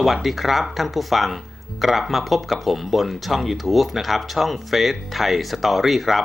สวัสดีครับท่านผู้ฟังกลับมาพบกับผมบนช่อง YouTube นะครับ ช่องเฟซไทยสตอรี่ครับ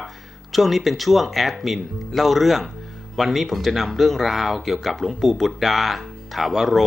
ช่วงนี้เป็นช่วงแอดมินเล่าเรื่อง วันนี้ผมจะนำเรื่องราวเกี่ยวกับหลวงปู่บุตรดา ถาวโร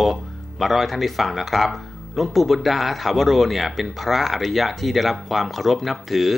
มาเล่าให้ท่านได้ฟังนะครับหลวงปู่บุตรดาถาวโรเนี่ยเป็นพระอริยะที่ได้รับความเคารพนับถือ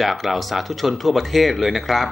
จากเหล่าสาธุชนทั่วประเทศเลยนะครับ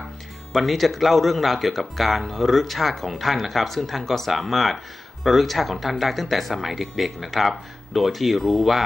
วันนี้จะเล่าเรื่องราวเกี่ยวกับการรึกชาติของท่านนะครับ ซึ่งท่านก็สามารถ ระลึกชาติของท่านได้ตั้งแต่สมัยเด็กๆนะครับ โดยที่รู้ว่า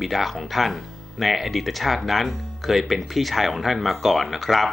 บิดาของท่าน ในอดีตชาตินั้นเคยเป็นพี่ชายของท่านมาก่อนนะครับ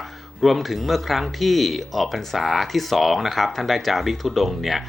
รวมถึงเมื่อครั้งที่ออกพรรษาที่2นะครับท่านได้จาริกธุดงเนี่ย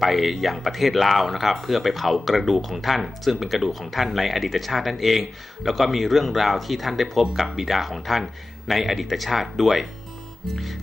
ไปยังประเทศลาวนะครับ เพื่อไปเผากระดูกของท่าน ซึ่งเป็นกระดูกของท่านในอดีตชาตินั่นเอง แล้วก็มีเรื่องราวที่ท่านได้พบกับบิดาของท่านในอดีตชาติด้วย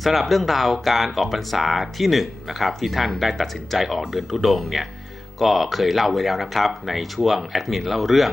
สำหรับเรื่องราวการออกพรรษาที่1นงนะครับที่ท่านได้ตัดสินใจออกเดินทุดงค์เนี่ยก็เคยเล่าไว้แล้วนะครับในช่วงแอดมินเล่าเรื่อง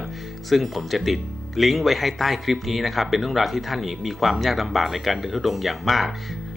ซึ่งผมจะติดลิงก์ไว้ให้ใต้คลิปนี้นะครับเป็นเรื่องราวที่ท่านมีความยากลำบากในการเดินทุดงค์อย่างมาก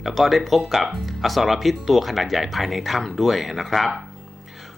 แล้วก็ได้พบกับอสรพิษตัวขนาดใหญ่ภายในถ้ำด้วยนะครับ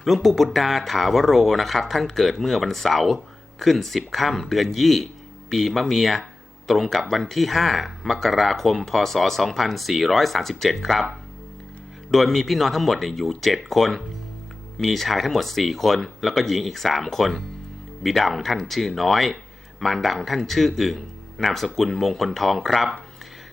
หลวงปู่บุตรดาถาวโรนะครับท่านเกิดเมื่อวันเสาร์ขึ้น 10ค่ำเดือนยี่ ปีมะเมีย ตรงกับวันที่ 5 มกราคม พศ 2437 ครับ โดยมีพี่น้องทั้งหมดอยู่ 7 คน มีชายทั้งหมด 4 คน แล้วก็หญิงอีก 3 คน บิดาของท่านชื่อน้อย มารดาของท่านชื่ออึ่ง นามสกุลมงคลทองครับ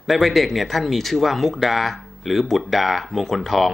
ในวัยเด็กเนี่ยท่านมีชื่อว่ามุกดา หรือบุตรดามงคลทอง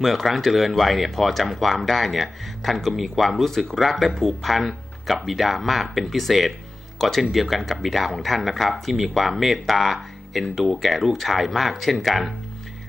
เมื่อครั้งเจริญวัยเนี่ยพอจำความได้เนี่ยท่านก็มีความรู้สึกรักและผูกพันกับบิดามากเป็นพิเศษ ก็เช่นเดียวกันกับบิดาของท่านนะครับ ที่มีความเมตตาเอ็นดูแก่ลูกชายมากเช่นกัน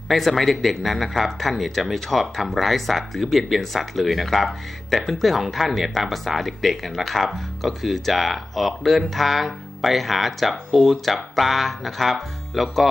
ในสมัยเด็กๆนั้นนะครับ ท่านเนี่ยจะไม่ชอบทำร้ายสัตว์หรือเบียดเบียนสัตว์เลยนะครับ แต่เพื่อนๆของท่านเนี่ยตามภาษาเด็กๆนะครับ ก็คือจะออกเดินทางไปหาจับปูจับปลานะครับ แล้วก็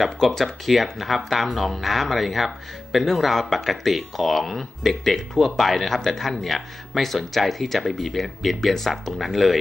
จับกบจับเขียดนะครับ ตามหนองน้ำอะไรอย่างครับ เป็นเรื่องราวปกติของเด็กๆทั่วไปนะครับ แต่ท่านเนี่ยไม่สนใจที่จะไปบีบเบียดเบียนสัตว์ตรงนั้นเลย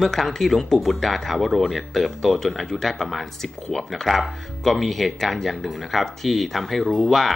เมื่อครั้งที่หลวงปู่บุตรดาถาวโรเนี่ยเติบโตจนอายุได้ประมาณ 10 ขวบนะครับ ก็มีเหตุการณ์อย่างหนึ่งนะครับ ที่ทำให้รู้ว่า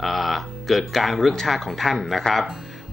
เอ่อเกิดการรึกชาติของท่านนะครับ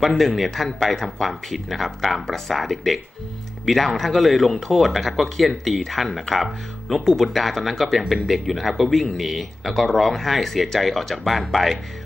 วันหนึ่งเนี่ยท่านไปทำความผิดนะครับ ตามประษาเด็กๆ บิดาของท่านก็เลยลงโทษนะครับ ก็เคี่ยนตีท่านนะครับหลวงปู่บุตรดาตอนนั้นก็ยังเป็นเด็กอยู่นะครับ ก็วิ่งหนีแล้วก็ร้องไห้เสียใจออกจากบ้านไป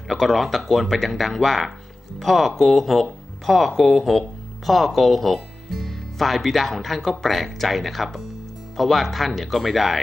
แล้วก็ร้องตะโกนไปดัง ๆ ว่า พ่อโกหกพ่อโกหกพ่อโกหก ฝ่ายบิดาของท่านก็แปลกใจนะครับ เพราะว่าท่านเนี่ยก็ไม่ได้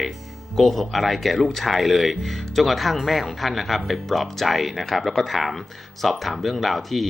โกหกอะไรแก่ลูกชายเลยจนกระทั่งแม่ของท่านนะครับไปปลอบใจนะครับ แล้วก็ถามสอบถามเรื่องราวที่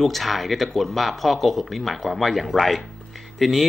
ลูกชายได้ตะโกนว่าพ่อโกหกนี่หมายความว่าอย่างไร ทีนี้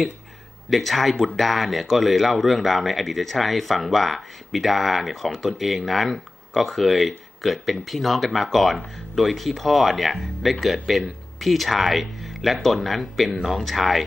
เด็กชายบุตรดาเนี่ยก็เลยเล่าเรื่องราวในอดีตชาติให้ฟังว่าบิดาเนี่ยของตนเองนั้นก็เคยเกิดเป็นพี่น้องกันมาก่อน โดยที่พ่อเนี่ยได้เกิดเป็นพี่ชาย และตนนั้นเป็นน้องชาย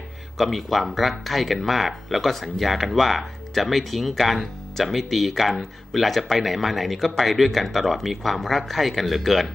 ก็มีความรักใคร่กันมาก แล้วก็สัญญากันว่าจะไม่ทิ้งกัน จะไม่ตีกัน เวลาจะไปไหนมาไหนนี่ก็ไปด้วยกันตลอดมีความรักใคร่กันเหลือเกิน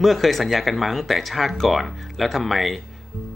เมื่อเคยสัญญากันมาตั้งแต่ชาติก่อน แล้วทำไม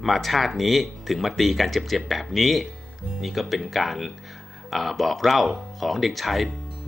มาชาตินี้ถึงมาตีกันเจ็บๆแบบนี้ นี่ก็เป็นการอาบอกเล่าของเด็กชาย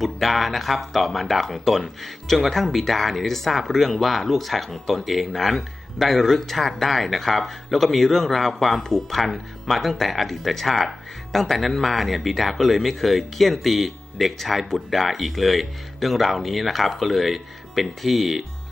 บุตรดานะครับ ต่อมารดาของตน จนกระทั่งบิดาเนี่ยได้ทราบเรื่องว่าลูกชายของตนเองนั้น ได้รึกชาติได้นะครับ แล้วก็มีเรื่องราวความผูกพันมาตั้งแต่อดีตชาติ ตั้งแต่นั้นมาเนี่ยบิดาก็เลยไม่เคยเคี่ยนตีเด็กชายบุตรดาอีกเลย เรื่องราวนี้นะครับก็เลยเป็นที่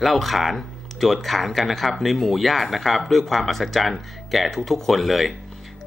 เล่าขานโจทย์ขานกันนะครับในหมู่ญาตินะครับ ด้วยความอัศจรรย์แก่ทุกๆ คนเลย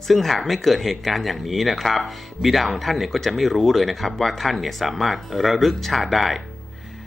ซึ่งหากไม่เกิดเหตุการณ์อย่างนี้นะครับ บิดาของท่านเนี่ยก็จะไม่รู้เลยนะครับว่าท่านเนี่ยสามารถระลึกชาติได้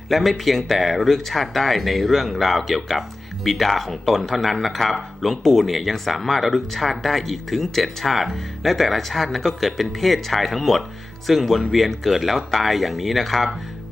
และไม่เพียงแต่ระลึกชาติได้ในเรื่องราวเกี่ยวกับ บิดาของตนเท่านั้นนะครับ หลวงปู่เนี่ยยังสามารถระลึกชาติได้อีกถึง 7 ชาติ และแต่ละชาตินั้นก็เกิดเป็นเพศชายทั้งหมด ซึ่งวนเวียนเกิดแล้วตายอย่างนี้นะครับ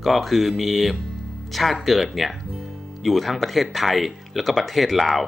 ก็คือมีชาติเกิดเนี่ยอยู่ทั้งประเทศไทยแล้วก็ประเทศลาว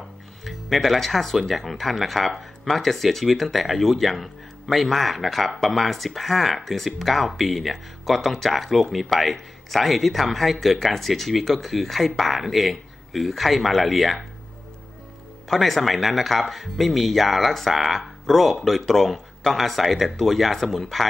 ในแต่ละชาติส่วนใหญ่ของท่านนะครับ มักจะเสียชีวิตตั้งแต่อายุยังไม่มากนะครับ ประมาณ 15-19ถึง19ปีเนี่ยก็ต้องจากโลกนี้ไป สาเหตุที่ทำให้เกิดการเสียชีวิตก็คือไข้ป่านั่นเอง หรือไข้มาลาเรีย เพราะในสมัยนั้นนะครับ ไม่มียารักษาโรคโดยตรง ต้องอาศัยแต่ตัวยาสมุนไพร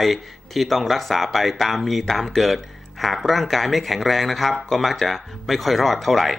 ที่ต้องรักษาไปตามมีตามเกิด หากร่างกายไม่แข็งแรงนะครับ ก็มักจะไม่ค่อยรอดเท่าไหร่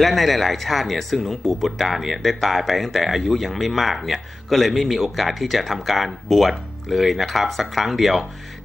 และในหลาย ๆ ชาติเนี่ยซึ่งหลวงปู่บุตรดาเนี่ยได้ตายไปตั้งแต่อายุยังไม่มากเนี่ยก็เลยไม่มีโอกาสที่จะทำการบวชเลยนะครับ สักครั้งเดียว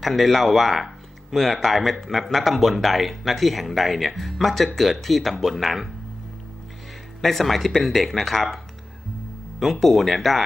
ท่านได้เล่าว่าเมื่อตายณณตำบลใด ณ ที่แห่งใดเนี่ย มักจะเกิดที่ตำบลนนั้น ในสมัยที่เป็นเด็กนะครับหลวงปู่เนี่ยได้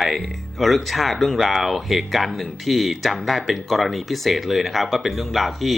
ระลึกชาติเรื่องราวเหตุการณ์หนึ่งที่จำได้เป็นกรณีพิเศษเลยนะครับ ก็เป็นเรื่องราวที่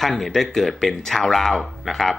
ท่านเนี่ยได้เกิดเป็นชาวลาวนะครับ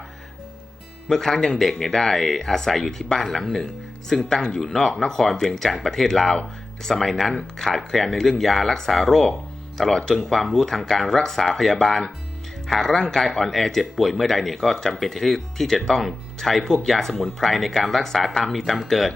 เมื่อครั้งยังเด็กเนี่ยได้อาศัยอยู่ที่บ้านหลังหนึ่ง ซึ่งตั้งอยู่นอกนครเวียงจันทร์ประเทศลาว สมัยนั้นขาดแคลนในเรื่องยารักษาโรค ตลอดจนความรู้ทางการรักษาพยาบาล หากร่างกายอ่อนแอเจ็บป่วยเมื่อใดเนี่ยก็จำเป็นที่ที่จะต้องใช้พวกยาสมุนไพรในการรักษาตามมีตามเกิด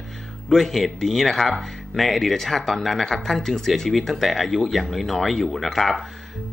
ด้วยเหตุนี้นะครับ ในอดีตชาติตอนนั้นนะครับ ท่านจึงเสียชีวิตตั้งแต่อายุอย่างน้อยๆอยู่นะครับ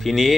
ทีนี้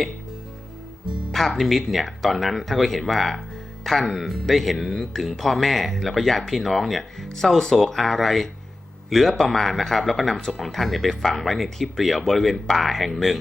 ภาพนิมิตเนี่ยตอนนั้นท่านก็เห็นว่าท่านได้เห็นถึงพ่อแม่แล้วก็ญาติพี่น้องเนี่ยเศร้าโศกอะไรเหลือประมาณนะครับ แล้วก็นำศพของท่านเนี่ยไปฝังไว้ในที่เปลี่ยวบริเวณป่าแห่งหนึ่ง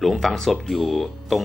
หลุมฝังศพอยู่ตรง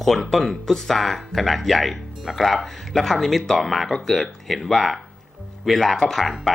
โคนต้นพุทราขนาดใหญ่นะครับ และภาพนิมิตต่อมาก็เกิดเห็นว่า เวลาก็ผ่านไป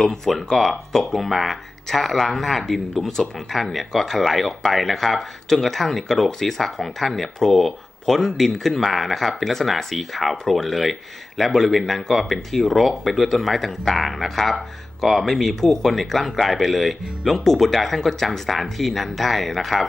ลมฝนก็ตกลงมา ชะล้างหน้าดินหลุมศพของท่านเนี่ยก็ถลายออกไปนะครับ จนกระทั่งเนี่ยกระโหลกศีรษะของท่านเนี่ยโผล่พ้นดินขึ้นมานะครับ เป็นลักษณะสีขาวโพลนเลย และบริเวณนั้นก็เป็นที่รกไปด้วยต้นไม้ต่างๆนะครับ ก็ไม่มีผู้คนเนี่ยกล้ำกลายไปเลยหลวงปู่บุตรดาท่านก็จำสถานที่นั้นได้นะครับ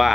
ว่า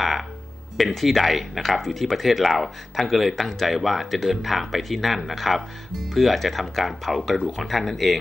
เป็นที่ใดนะครับอยู่ที่ประเทศลาวท่านก็เลยตั้งใจว่าจะเดินทางไปที่นั่นนะครับ เพื่อจะทำการเผากระดูกของท่านนั่นเอง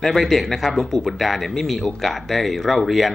ในวัยเด็กนะครับหลวงปู่บุตรดาเนี่ยไม่มีโอกาสได้เล่าเรียน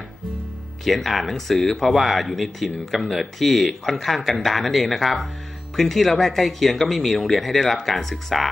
เขียนอ่านหนังสือ เพราะว่าอยู่ในถิ่นกำเนิดที่ค่อนข้างกันดารนั่นเองนะครับ พื้นที่ละแวกใกล้เคียงก็ไม่มีโรงเรียนให้ได้รับการศึกษา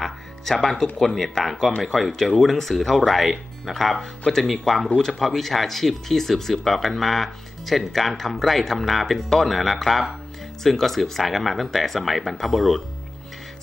ชาวบ้านทุกคนเนี่ยต่างก็ไม่ค่อยจะรู้หนังสือเท่าไหร่นะครับ ก็จะมีความรู้เฉพาะวิชาชีพที่สืบสืบต่อกันมา เช่น การทำไร่ทำนาเป็นต้นนะครับ ซึ่งก็สืบสายกันมาตั้งแต่สมัยบรรพบุรุษ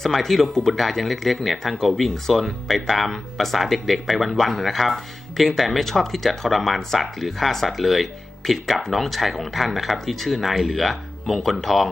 สมัยที่หลวงปู่บุตรดายังเล็กๆเนี่ยท่านก็วิ่งซนไปตามภาษาเด็กๆ ไปวันๆนะครับ เพียงแต่ไม่ชอบที่จะทรมานสัตว์หรือฆ่าสัตว์เลย ผิดกับน้องชายของท่านนะครับที่ชื่อนายเหลือมงคลทอง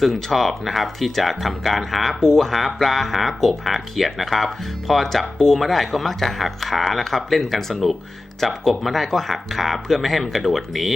ซึ่งชอบนะครับที่จะทำการหาปูหาปลาหากบหาเขียดนะครับ พอจับปูมาได้ก็มักจะหักขานะครับ เล่นกันสนุก จับกบมาได้ก็หักขาเพื่อไม่ให้มันกระโดดหนี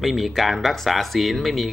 ไม่มีการรักษาศีลไม่มี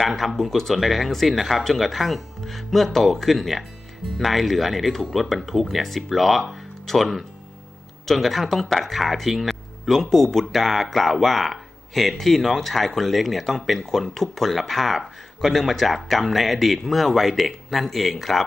การทำบุญกุศลใดๆทั้งสิ้นนะครับจนกระทั่งเมื่อโตขึ้นเนี่ยนายเหลือเนี่ยได้ถูกรถบรรทุกเนี่ยสิบล้อ ชน จนกระทั่งต้องตัดขาทิ้งนะหลวงปู่บุตรดากล่าวว่า เหตุที่น้องชายคนเล็กเนี่ยต้องเป็นคนทุพพลภาพ ก็เนื่องมาจากกรรมในอดีตเมื่อวัยเด็กนั่นเองครับ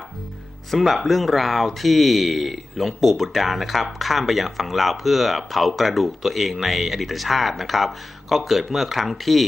สำหรับเรื่องราวที่หลวงปู่บุตรดานะครับ ข้ามไปยังฝั่งลาวเพื่อเผากระดูกตัวเองในอดีตชาตินะครับ ก็เกิดเมื่อครั้งที่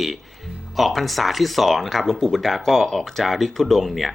ออกพรรษาที่สองนะครับหลวงปู่บุตรดาก็ออกจาริกธุดงเนี่ย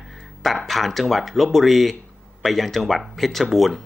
ตัดผ่านจังหวัดลบบุรีไปยังจังหวัดเพชรบูรณ์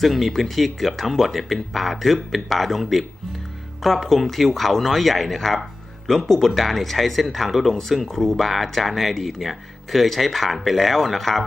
ซึ่งมีพื้นที่เกือบทั้งหมดเนี่ยเป็นป่าทึบเป็นป่าดงดิบ ครอบคลุมทิวเขาน้อยใหญ่นะครับหลวงปู่บุตรดาเนี่ยใช้เส้นทางทุดง ซึ่งครูบาอาจารย์ในอดีตเนี่ยเคยใช้ผ่านไปแล้วนะครับ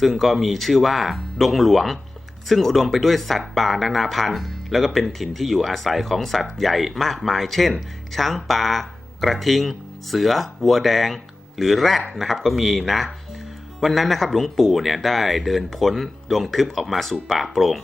ซึ่งก็มีชื่อว่าดงหลวง ซึ่งอุดมไปด้วยสัตว์ป่านานาพันธุ์แล้วก็เป็นถิ่นที่อยู่อาศัยของสัตว์ใหญ่มากมาย เช่น ช้างป่ากระทิง เสือ วัวแดง หรือแรดนะครับก็มีนะ วันนั้นนะครับหลวงปู่เนี่ยได้เดินพ้นดงทึบออกมาสู่ป่าโปร่ง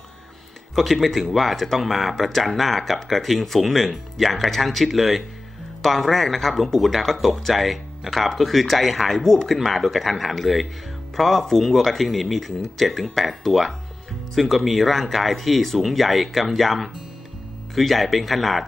ก็คิดไม่ถึงว่าจะต้องมาประจันหน้ากับกระทิงฝูงหนึ่ง อย่างกระชั้นชิดเลย ตอนแรกนะครับหลวงปู่บุตรดาก็ตกใจนะครับก็คือใจหายวูบขึ้นมาโดยกระทันหันเลย เพราะฝูงวัวกระทิงนี่มีถึง 7-8 ตัว ซึ่งก็มีร่างกายที่สูงใหญ่กำยำคือใหญ่เป็นขนาด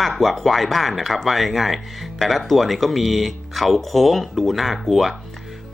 มากกว่าควายบ้านนะครับว่าง่ายๆแต่ละตัวนี่ก็มีเขาโค้งดูน่ากลัว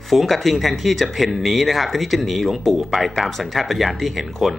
ฝูงกระทิงแทนที่จะเพ่นหนีนะครับแทนที่จะหนีหลวงปู่ไปตามสัญชาตญาณที่เห็นคน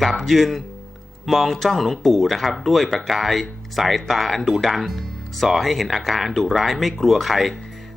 กลับยืนมองจ้องหลวงปู่นะครับ ด้วยประกายสายตาอันดุดันส่อให้เห็นอาการอันดุร้ายไม่กลัวใคร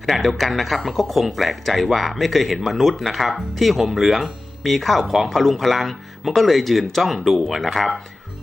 ขณะเดียวกันนะครับ มันก็คงแปลกใจว่าไม่เคยเห็นมนุษย์นะครับ ที่ห่มเหลืองมีข้าวของพลุงพลัง มันก็เลยยืนจ้องดูนะครับ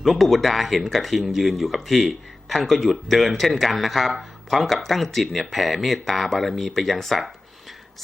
หลวงปู่บุดาเห็นกระทิงยืนอยู่กับที่ ท่านก็หยุดเดินเช่นกันนะครับ พร้อมกับตั้งจิตเนี่ยแผ่เมตตาบารมีไปยังสัตว์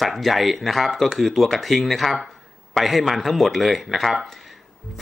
สัตว์ใหญ่นะครับ ก็คือตัวกระทิงนะครับ ไปให้มันทั้งหมดเลยนะครับ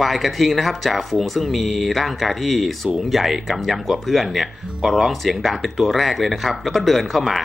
ฝ่ายกระทิงนะครับจ่าฝูงซึ่งมีร่างกายที่สูงใหญ่กำยำกว่าเพื่อนเนี่ยก็ร้องเสียงดังเป็นตัวแรกเลยนะครับ แล้วก็เดินเข้ามา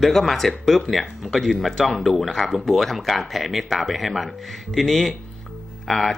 เดินเข้ามาเสร็จปุ๊บเนี่ยมันก็ยืนมาจ้องดูนะครับหลวงปู่ก็ทำการแผ่เมตตาไปให้มัน ทีนี้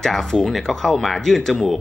จ่าฝูงเนี่ยก็เข้ามายื่นจมูก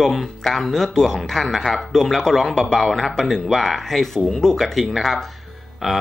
ดมตามเนื้อตัวของท่านนะครับ ดมแล้วก็ร้องเบาๆนะครับ ประหนึ่งว่าให้ฝูงลูกกระทิงนะครับ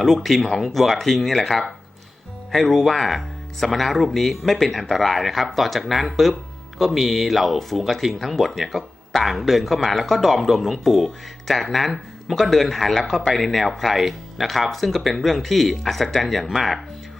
ลูกทีมของวัวกระทิงนี่แหละครับ ให้รู้ว่าสมณะรูปนี้ไม่เป็นอันตรายนะครับ ต่อจากนั้นปุ๊บ ก็มีเหล่าฝูงกระทิงทั้งหมดเนี่ยก็ต่างเดินเข้ามาแล้วก็ดอมดมหลวงปู่ จากนั้นมันก็เดินหายลับเข้าไปในแนวไพรนะครับ ซึ่งก็เป็นเรื่องที่อัศจรรย์อย่างมาก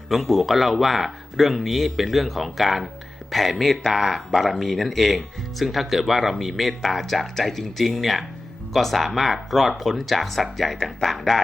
หลวงปู่ก็เล่าว่าเรื่องนี้เป็นเรื่องของการแผ่เมตตาบารมีนั่นเอง ซึ่งถ้าเกิดว่าเรามีเมตตาจากใจจริงๆเนี่ยก็สามารถรอดพ้นจากสัตว์ใหญ่ต่างๆได้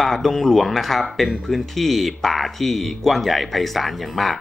ป่าดงหลวงนะครับเป็นพื้นที่ป่าที่กว้างใหญ่ไพศาลอย่างมาก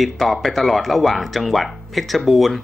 ติดต่อไปตลอดระหว่างจังหวัดเพชรบูรณ์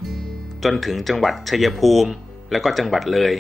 จนถึงจังหวัดชัยภูมิ แล้วก็จังหวัดเลย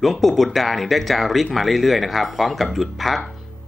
หลวงปู่บุตรดาเนี่ยได้จาริกมาเรื่อยๆนะครับ พร้อมกับหยุดพัก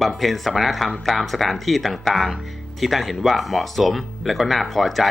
บำเพ็ญสมณธรรมตามสถานที่ต่างๆ ที่ท่านเห็นว่าเหมาะสมและก็น่าพอใจ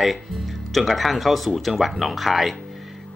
จนกระทั่งเข้าสู่จังหวัดหนองคาย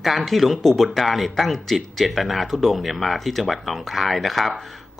การที่หลวงปู่บุตรดาเนี่ยตั้งจิตเจตนาทุดงเนี่ยมาที่จังหวัดหนองคายนะครับ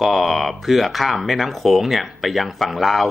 ก็เพื่อข้ามแม่น้ำโขงเนี่ยไปยังฝั่งลาว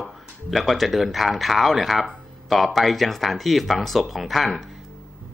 แล้วก็จะเดินทางเท้าเนี่ยครับ ต่อไปยังสถานที่ฝังศพของท่าน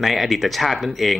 ในอดีตชาตินั่นเอง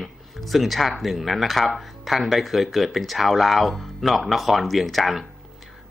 ซึ่งชาติหนึ่งนั้นนะครับ ท่านได้เคยเกิดเป็นชาวลาว นอกนครเวียงจันทร์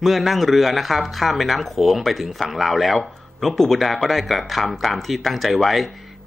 เมื่อนั่งเรือนะครับข้ามแม่น้ำโขงไปถึงฝั่งลาวแล้วหลวงปู่บุดาก็ได้กระทำตามที่ตั้งใจไว้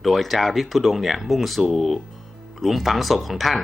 โดยจาริกธุดงเนี่ยมุ่งสู่ หลุมฝังศพของท่าน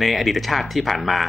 ในอดีตชาติที่ผ่านมา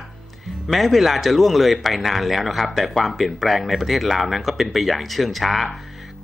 แม้เวลาจะล่วงเลยไปนานแล้วนะครับ แต่ความเปลี่ยนแปลงในประเทศลาวนั้นก็เป็นไปอย่างเชื่องช้า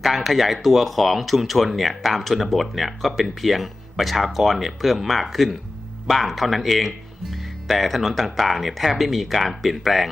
การขยายตัวของชุมชนเนี่ยตามชนบทเนี่ยก็เป็นเพียงประชากรเนี่ยเพิ่มมากขึ้นบ้างเท่านั้นเอง แต่ถนนต่างๆเนี่ยแทบไม่มีการเปลี่ยนแปลง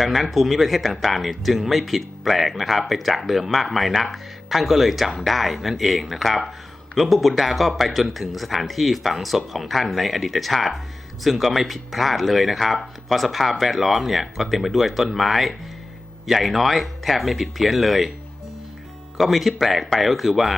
ดังนั้นภูมิประเทศต่างๆเนี่ยจึงไม่ผิดแปลกนะครับไปจากเดิมมากมายนัก ท่านก็เลยจำได้นั่นเองนะครับหลวงปู่บุตรดาก็ไปจนถึงสถานที่ฝังศพของท่านในอดีตชาติ ซึ่งก็ไม่ผิดพลาดเลยนะครับ เพราะสภาพแวดล้อมเนี่ยก็เต็มไปด้วยต้นไม้ ใหญ่น้อยแทบไม่ผิดเพี้ยนเลย ก็มีที่แปลกไปก็คือว่า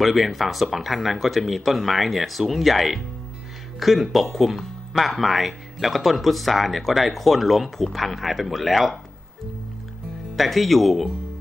บริเวณฝั่งศพของท่านนั้นก็จะมีต้นไม้เนี่ยสูงใหญ่ ขึ้นปกคลุมมากมาย แล้วก็ต้นพุทราเนี่ยก็ได้โค่นล้มผุพังหายไปหมดแล้ว แต่ที่อยู่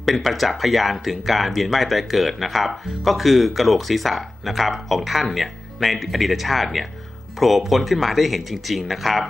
เป็นประจักษ์พยานถึงการเวียนว่ายตายเกิดนะครับ ก็คือกระโหลกศีรษะนะครับของท่านเนี่ยในอดีตชาติเนี่ยโผล่พ้นขึ้นมาได้เห็นจริง ๆนะครับ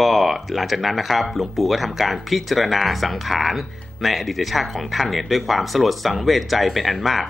ก็หลังจากนั้นนะครับ หลวงปู่ก็ทำการพิจารณาสังขารในอดีตชาติของท่านเนี่ยด้วยความสลดสังเวชใจเป็นอันมาก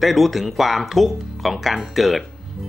ได้รู้ถึงความทุกข์ของการเกิด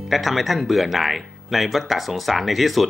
และทำให้ท่านเบื่อหน่ายในวัฏสงสารในที่สุด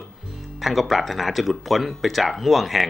ท่านก็ปรารถนาจะหลุดพ้นไปจากห่วงแห่ง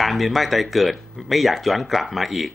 การเวียนว่ายตายเกิดไม่อยากย้อนกลับมาอีก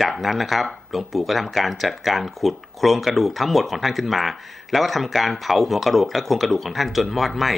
จากนั้นนะครับหลวงปู่ก็ทำการจัดการขุดโครงกระดูกทั้งหมดของท่านขึ้นมา แล้วก็ทำการเผาหัวกระโหลกและโครงกระดูกของท่านจนมอดไหม้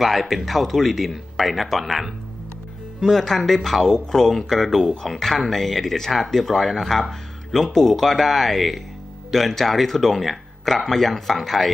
กลายเป็นเท่าทุลีดินไปณตอนนั้น เมื่อท่านได้เผาโครงกระดูกของท่านในอดีตชาติเรียบร้อยแล้วนะครับหลวงปู่ก็ได้เดินจาริกธุดงเนี่ยกลับมายังฝั่งไทย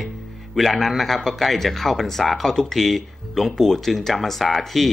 เวลานั้นนะครับก็ใกล้จะเข้าพรรษาเข้าทุกที หลวงปู่จึงจำพรรษาที่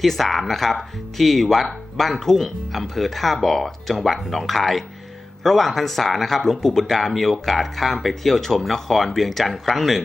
ที่3นะครับที่วัดบ้านทุ่งอำเภอท่าบ่อ จังหวัดหนองคาย ระหว่างพรรษานะครับหลวงปู่บุตรดามีโอกาสข้ามไปเที่ยวชมนครเวียงจันทร์ครั้งหนึ่ง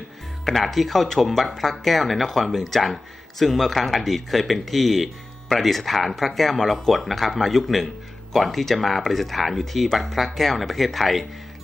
ขณะที่เข้าชมวัดพระแก้วในนครเวียงจันทร์ซึ่งเมื่อครั้งอดีตเคยเป็นที่ประดิษฐานพระแก้วมรกตนะครับมายุคหนึ่ง ก่อนที่จะมาประดิษฐานอยู่ที่วัดพระแก้วในประเทศไทย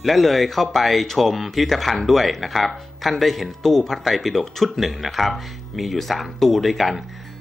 และเลยเข้าไปชมพิพิธภัณฑ์ด้วยนะครับ ท่านได้เห็นตู้พระไตรปิฎกชุดหนึ่งนะครับ มีอยู่ 3 ตู้ด้วยกัน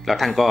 แล้วท่านก็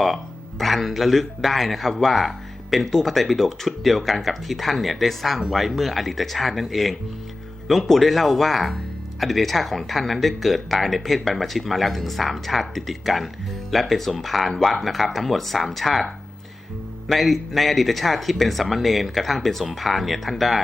พลันระลึกได้นะครับว่าเป็นตู้พระไตรปิฎกชุดเดียวกันกับที่ท่านเนี่ยได้สร้างไว้เมื่ออดีตชาตินั่นเองหลวงปู่ได้เล่าว่า อดีตชาติของท่านนั้นได้เกิดตายในเพศบรรพชิตมาแล้วถึง 3 ชาติติดติดๆกัน และเป็นสมภารวัดนะครับทั้งหมด 3 ชาติ ในในอดีตชาติที่เป็นสัมมเนนกระทั่งเป็นสมภารเนี่ยท่านได้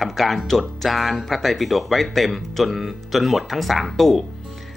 ทำการจดจานพระไตรปิฎกไว้เต็มจนจนหมดทั้ง 3 ตู้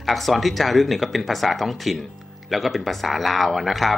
อักษรที่จารึกเนี่ยก็เป็นภาษาท้องถิ่น แล้วก็เป็นภาษาลาวนะครับ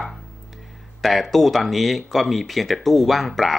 แต่ตู้ตอนนี้ก็มีเพียงแต่ตู้ว่างเปล่า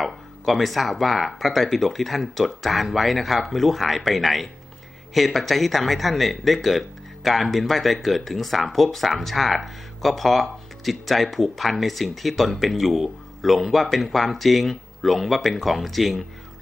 ก็ไม่ทราบว่าพระไตรปิฎกที่ท่านจดจานไว้นะครับ ไม่รู้หายไปไหน เหตุปัจจัยที่ทำให้ท่านเนี่ยได้เกิดการเวียนว่ายตายเกิดถึง 3ภพ3 ชาติ ก็เพราะจิตใจผูกพันในสิ่งที่ตนเป็นอยู่ หลงว่าเป็นความจริง หลงว่าเป็นของจริง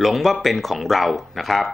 หลงว่าเป็นของเรานะครับ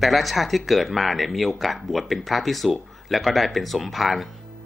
แต่ละชาติที่เกิดมาเนี่ยมีโอกาสบวชเป็นพระพิสุและก็ได้เป็นสมภาร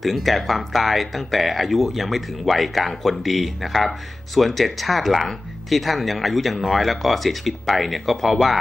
ถึงแก่ความตายตั้งแต่อายุยังไม่ถึงวัยกลางคนดีนะครับ ส่วนเจ็ดชาติหลังที่ท่านยังอายุยังน้อยแล้วก็เสียชีวิตไปเนี่ยก็เพราะว่า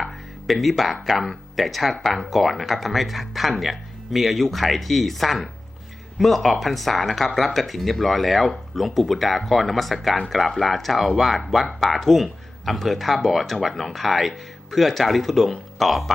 เป็นวิบากกรรม แต่ชาติปางก่อนนะครับทำให้ท่านเนี่ยมีอายุไขที่สั้น เมื่อออกพรรษานะครับรับกระถินเรียบร้อยแล้ว หลวงปู่บุตรดาก็นมัสการกราบลาเจ้าอาวาสวัดป่าทุ่งอำเภอท่าบ่อจังหวัดหนองคาย เพื่อจาริกธุดงต่อไป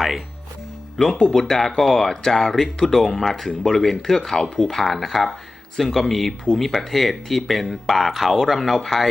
หลวงปู่บุตรดาก็จาริกธุดงมาถึงบริเวณเทือกเขาภูพานนะครับ ซึ่งก็มีภูมิประเทศที่เป็นป่าเขารำเนาภัย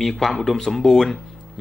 มีความอุดมสมบูรณ์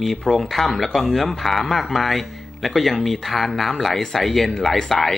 มีโพรงถ้ำแล้วก็เงื้อมผามากมาย แล้วก็ยังมีทานน้ำไหลใสเย็นหลายสาย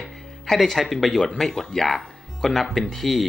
ให้ได้ใช้เป็นประโยชน์ไม่อดอยาก ก็นับเป็นที่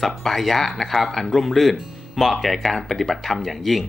สัปปายะนะครับอันร่มรื่น เหมาะแก่การปฏิบัติธรรมอย่างยิ่ง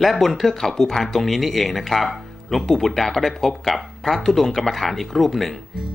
และบนเทือกเขาภูพานตรงนี้นี่เองนะครับหลวงปู่บุตรดาก็ได้พบกับพระธุดงกรรมฐานอีกรูปหนึ่ง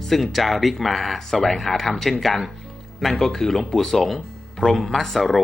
ซึ่งจาริกมาแสวงหาธรรมเช่นกัน นั่นก็คือหลวงปู่สงพรหมมัสโร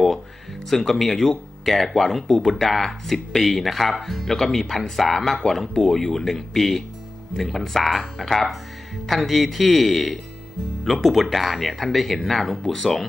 ซึ่งก็มีอายุแก่กว่าหลวงปู่บุตรดา 10 ปีนะครับ แล้วก็มีพรรษามากกว่าหลวงปู่อยู่ 1 ปี 1พรรษานะครับ ทันทีที่หลวงปู่บุตรดาเนี่ยท่านได้เห็นหน้าหลวงปู่สง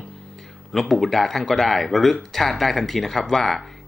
หลวงปู่บุตรดาท่านก็ได้ระลึกชาติได้ทันทีนะครับว่า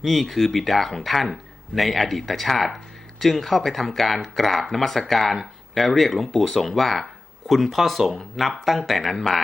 นี่คือบิดาของท่านในอดีตชาติ จึงเข้าไปทำการกราบนมัสการ และเรียกหลวงปู่สงว่าคุณพ่อสงนับตั้งแต่นั้นมา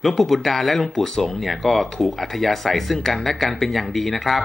หลวงปู่บุตรดาและหลวงปู่สงเนี่ยก็ถูกอัธยาศัยซึ่งกันและกันเป็นอย่างดีนะครับ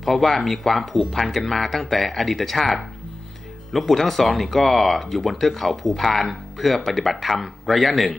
เพราะว่ามีความผูกพันกันมาตั้งแต่อดีตชาติ หลวงปู่ทั้งสองนี่ก็อยู่บนเทือกเขาภูพานเพื่อปฏิบัติธรรมระยะหนึ่ง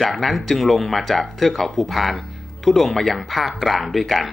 จากนั้นจึงลงมาจากเทือกเขาภูพาน ทุดงมายังภาคกลางด้วยกัน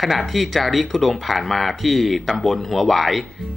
ขณะที่จาริกทุดงผ่านมาที่ตำบลหัวหวาย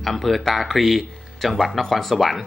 อำเภอตาครี จังหวัดนครสวรรค์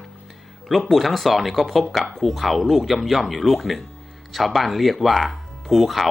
หลวงปู่ทั้งสองนี่ก็พบกับภูเขาลูกย่อมๆอยู่ลูกหนึ่ง ชาวบ้านเรียกว่า ภูเขา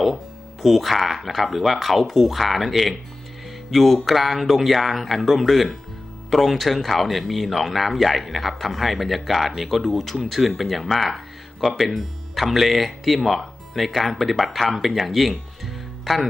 ภูคานะครับหรือว่าเขาภูคานั่นเอง อยู่กลางดงยางอันร่มรื่น ตรงเชิงเขาเนี่ยมีหนองน้ำใหญ่นะครับทำให้บรรยากาศเนี่ยก็ดูชุ่มชื่นเป็นอย่างมาก ก็เป็นทำเลที่เหมาะในการปฏิบัติธรรมเป็นอย่างยิ่ง ท่าน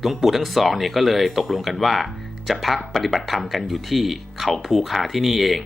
หลวงปู่ทั้งสองเนี่ยก็เลยตกลงกันว่า จะพักปฏิบัติธรรมกันอยู่ที่เขาภูคาที่นี่เอง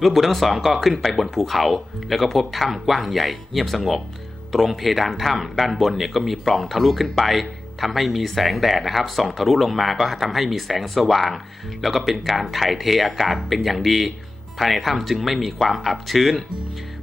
หลวงปู่ทั้งสองก็ขึ้นไปบนภูเขา แล้วก็พบถ้ำกว้างใหญ่เงียบสงบ ตรงเพดานถ้ำด้านบนเนี่ยก็มีปล่องทะลุขึ้นไป ทำให้มีแสงแดดนะครับส่องทะลุลงมาก็ทำให้มีแสงสว่าง แล้วก็เป็นการถ่ายเทอากาศเป็นอย่างดี ภายในถ้ำจึงไม่มีความอับชื้น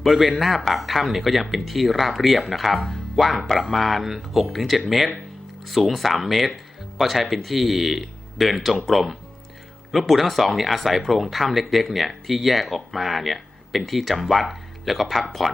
บริเวณหน้าปากถ้ำเนี่ยก็ยังเป็นที่ราบเรียบนะครับกว้างประมาณ 6-7 เมตร สูง 3 เมตร ก็ใช้เป็นที่เดินจงกรมหลวงปู่ทั้งสองเนี่ยอาศัยโพรงถ้ำเล็กๆเนี่ยที่แยกออกมาเนี่ยเป็นที่จำวัดแล้วก็พักผ่อน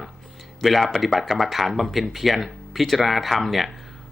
เวลาปฏิบัติกรรมฐานบำเพ็ญเพียรพิจารณาธรรมเนี่ย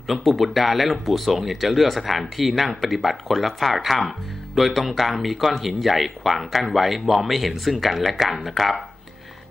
หลวงปู่บุตรดาและหลวงปู่สงฆ์เนี่ยจะเลือกสถานที่นั่งปฏิบัติคนละฝากถ้ำโดยตรงกลางมีก้อนหินใหญ่ขวางกั้นไว้มองไม่เห็นซึ่งกันและกันนะครับ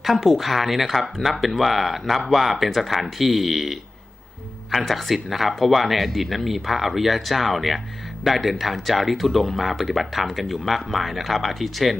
ถ้ำภูคานี้นะครับนับเป็นว่านับว่าเป็นสถานที่อันศักดิ์สิทธิ์นะครับ เพราะว่าในอดีตนั้นมีพระอริยเจ้าเนี่ยได้เดินทางจาริกธุดงมาปฏิบัติธรรมกันอยู่มากมายนะครับ อาทิเช่น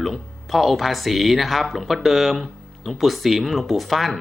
หลวงพ่อโอภาสีนะครับ หลวงพ่อเดิม หลวงปู่สิมหลวงปู่ฟั่น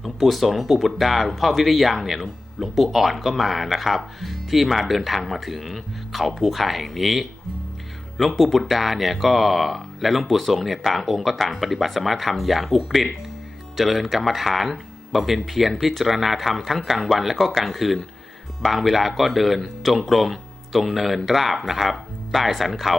หลวงปู่สงฆ์หลวงปู่บุตรดาหลวงพ่อวิริยังเนี่ยหลวง หลวงปู่อ่อนก็มานะครับ ที่มาเดินทางมาถึงเขาภูคาแห่งนี้หลวงปู่บุตรดาเนี่ยก็และหลวงปู่สงเนี่ยต่างองค์ก็ต่างปฏิบัติสมาธรรมอย่างอุกฤษเจริญกรรมฐานบำเพ็ญเพียรพิจารณาธรรมทั้งกลางวันและก็กลางคืน บางเวลาก็เดินจงกรมตรงเนินราบนะครับ ใต้สันเขา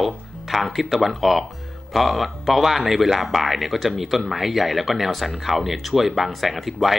ทางทิศตะวันออก เพราะเพราะว่าในเวลาบ่ายเนี่ยก็จะมีต้นไม้ใหญ่แล้วก็แนวสันเขาเนี่ยช่วยบังแสงอาทิตย์ไว้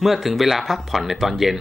เมื่อถึงเวลาพักผ่อนในตอนเย็น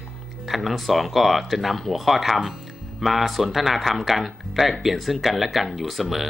ท่านทั้งสองก็จะนำหัวข้อธรรม มาสนทนาธรรมกันแลกเปลี่ยนซึ่งกันและกันอยู่เสมอ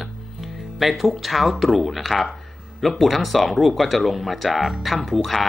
ในทุกเช้าตรู่นะครับหลวงปู่ทั้งสองรูปก็จะลงมาจากถ้ำภูคา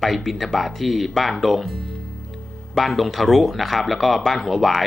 ไปบินทบาทที่บ้านดง บ้านดงทะรุนะครับ แล้วก็บ้านหัวหวาย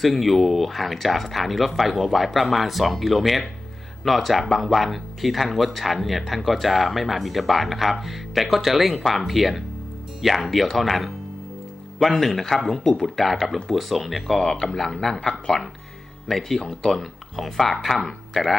ซึ่งอยู่ห่างจากสถานีรถไฟหัวหวายประมาณ 2 กิโลเมตรนอกจากบางวันที่ท่านงดฉันเนี่ยท่านก็จะไม่มาบินทบาทนะครับ แต่ก็จะเร่งความเพียรอย่างเดียวเท่านั้น วันหนึ่งนะครับหลวงปู่บุตรดากับหลวงปู่สงเนี่ยก็กำลังนั่งพักผ่อนในที่ของตนของฝากถ้ำแต่ละ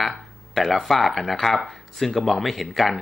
แต่ละฝากกันนะครับ ซึ่งก็มองไม่เห็นกัน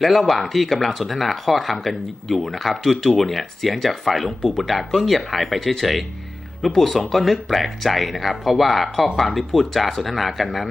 และระหว่างที่กำลังสนทนาข้อธรรมกันอยู่นะครับจู่ๆเนี่ยเสียงจากฝ่ายหลวงปู่บุตรดาก็เงียบหายไปเฉยๆหลวงปู่สงก็นึกแปลกใจนะครับ เพราะว่าข้อความที่พูดจาสนทนากันนั้น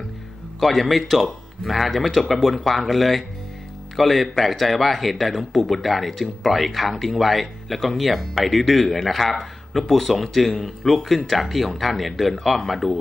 ก็ยังไม่จบนะฮะยังไม่จบกระบวนความกันเลย ก็เลยแปลกใจว่าเหตุใดหลวงปู่บุตรดาเนี่ยจึงปล่อยค้างทิ้งไว้ แล้วก็เงียบไปดื้อๆนะครับหลวงปู่สงจึงลุกขึ้นจากที่ของท่านเนี่ยเดินอ้อมมาดู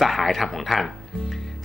สหายธรรมของท่าน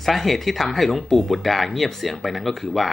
สาเหตุที่ทำให้หลวงปู่บุตรดาเงียบเสียงไปนั้นก็คือว่า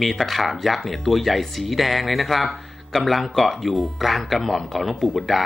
มีตะขาบยักษ์เนี่ยตัวใหญ่สีแดงเลยนะครับกกำลังเกาะอยู่กลางกระหม่อมของหลวงปู่บุตรดา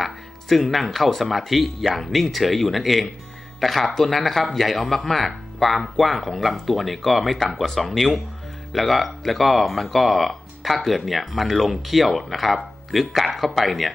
ซึ่งนั่งเข้าสมาธิอย่างนิ่งเฉยอยู่นั่นเองตะขาบตัวนั้นนะครับใหญ่เอามากๆ ความกว้างของลำตัวเนี่ยก็ไม่ต่ำกว่า 2 นิ้ว แล้วก็แล้วก็มันก็ถ้าเกิดเนี่ยมันลงเขี้ยวนะครับ หรือกัดเข้าไปเนี่ย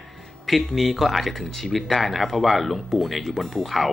พิษนี้ก็อาจจะถึงชีวิตได้นะครับ เพราะว่าหลวงปู่เนี่ยอยู่บนภูเขา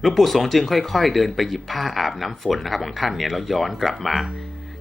หลวงปู่สงจึงค่อย ๆ เดินไปหยิบผ้าอาบน้ำฝนนะครับของท่านเนี่ยแล้วย้อนกลับมา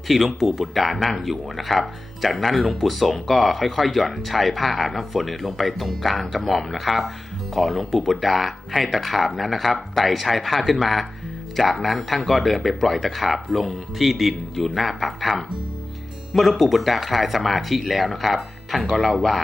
ที่หลวงปู่บุตรดานั่งอยู่นะครับ จากนั้นหลวงปู่สงก็ค่อยๆ หย่อนชายผ้าอาบน้ำฝนเนี่ยลงไปตรงกลางกระหม่อมนะครับ ขอหลวงปู่บุตรดาให้ตะขาบนั้นนะครับไต่ชายผ้าขึ้นมา จากนั้นท่านก็เดินไปปล่อยตะขาบลงที่ดินอยู่หน้าปากถ้ำเมื่อหลวงปู่บุตรดาคลายสมาธิแล้วนะครับ ท่านก็เล่าว่า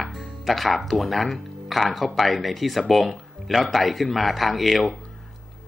ตะขาบตัวนั้นคลานเข้าไปในที่สบง แล้วไต่ขึ้นมาทางเอว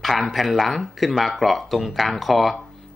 ผ่านแผ่นหลังขึ้นมาเกราะตรงกลางคอ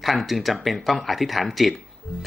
ท่านจึงจำเป็นต้องอธิษฐานจิต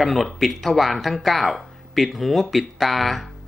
กำหนดปิดทวารทั้ง 9 ปิดหูปิดตา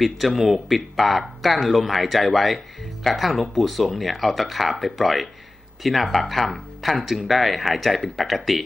ปิดจมูก ปิดปากกั้นลมหายใจไว้ กระทั่งหลวงปู่สงเนี่ยเอาตะขาบไปปล่อย ที่หน้าปากถ้ำท่านจึงได้หายใจเป็นปกติ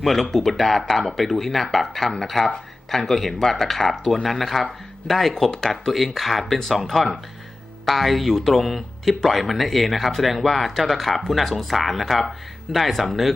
เมื่อหลวงปู่บดาตามออกไปดูที่หน้าปากถ้ำนะครับ ท่านก็เห็นว่าตะขาบตัวนั้นนะครับ ได้ขบกัดตัวเองขาดเป็นสองท่อน ตายอยู่ตรงที่ปล่อยมันนั่นเองนะครับ แสดงว่าเจ้าตะขาบผู้น่าสงสารนะครับ ได้สำนึก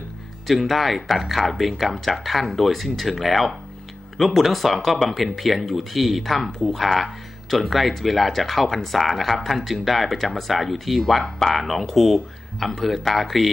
จึงได้ตัดขาดเบงกรรมจากท่านโดยสิ้นเชิงแล้วหลวงปู่ทั้งสองก็บำเพ็ญเพียรอยู่ที่ถ้ำภูคา จนใกล้เวลาจะเข้าพรรษานะครับ ท่านจึงได้ไปจำพรรษาอยู่ที่วัดป่าหนองคูอำเภอตาครี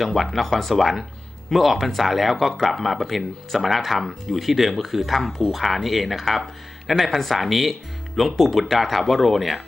จังหวัดนครสวรรค์ เมื่อออกพรรษาแล้วก็กลับมาบำเพ็ญสมณธรรมอยู่ที่เดิมก็คือถ้ำภูคานี่เองนะครับ และในพรรษานี้หลวงปู่บุตรดาถาวโรเนี่ย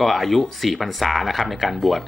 ก็อายุ4พรรษานะครับในการบวช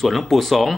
ส่วนหลวงปู่สง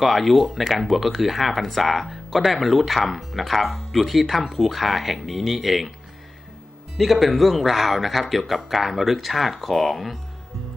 ก็อายุในการบวชก็คือ5พรรษา ก็ได้บรรลุธรรมนะครับ อยู่ที่ถ้ำภูคาแห่งนี้นี่เอง นี่ก็เป็นเรื่องราวนะครับเกี่ยวกับการมารึกชาติของ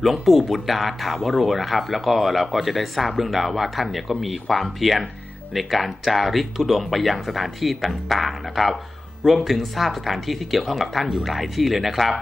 หลวงปู่บุตรดาถาวโรนะครับ แล้วก็เราก็จะได้ทราบเรื่องราวว่าท่านเนี่ยก็มีความเพียรในการจาริกทุดงค์ไปยังสถานที่ต่างๆนะครับ รวมถึงทราบสถานที่ที่เกี่ยวข้องกับท่านอยู่หลายที่เลยนะครับ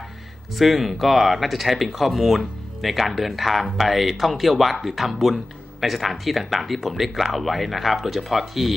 ซึ่งก็น่าจะใช้เป็นข้อมูลในการเดินทางไปท่องเที่ยววัดหรือทำบุญในสถานที่ต่างๆ ที่ผมได้กล่าวไว้นะครับ โดยเฉพาะที่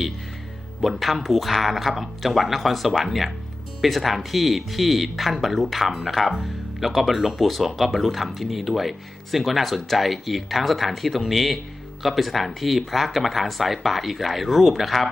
บนถ้ำภูคานะครับ จังหวัดนครสวรรค์เนี่ย เป็นสถานที่ที่ท่านบรรลุธรรมนะครับ แล้วก็หลวงปู่สวงก็บรรลุธรรมที่นี่ด้วย ซึ่งก็น่าสนใจอีกทั้งสถานที่ตรงนี้ ก็เป็นสถานที่พระกรรมฐานสายป่าอีกหลายรูปนะครับ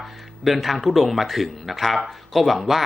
เดินทางทุดงมาถึงนะครับ ก็หวังว่า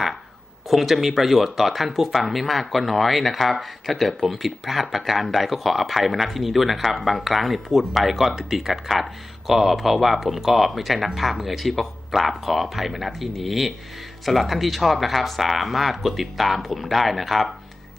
คงจะมีประโยชน์ต่อท่านผู้ฟังไม่มากก็น้อยนะครับ ถ้าเกิดผมผิดพลาดประการใดก็ขออภัยมาณที่นี้ด้วยนะครับ บางครั้งเนี่ยพูดไปก็ติดติดขัดขัดก็เพราะว่าผมก็ไม่ใช่นักภาคมืออาชีพก็กราบขออภัยมาณที่นี้สำหรับท่านที่ชอบนะครับ สามารถกดติดตามผมได้นะครับ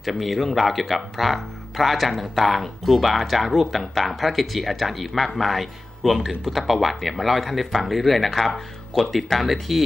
จะมีเรื่องราวเกี่ยวกับพระพระอาจารย์ต่างๆ ครูบาอาจารย์รูปต่างๆ พระเกจิอาจารย์อีกมากมาย รวมถึงพุทธประวัติเนี่ยมาเล่าให้ท่านได้ฟังเรื่อยๆนะครับ กดติดตามได้ที่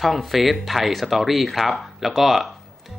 ช่องเฟซไทยสตอรี่ครับ แล้วก็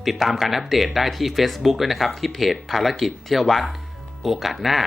ติดตามการอัปเดตได้ที่ Facebook ด้วยนะครับ ที่เพจภารกิจเที่ยววัด โอกาสหน้า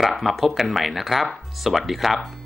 กลับมาพบกันใหม่นะครับ สวัสดีครับ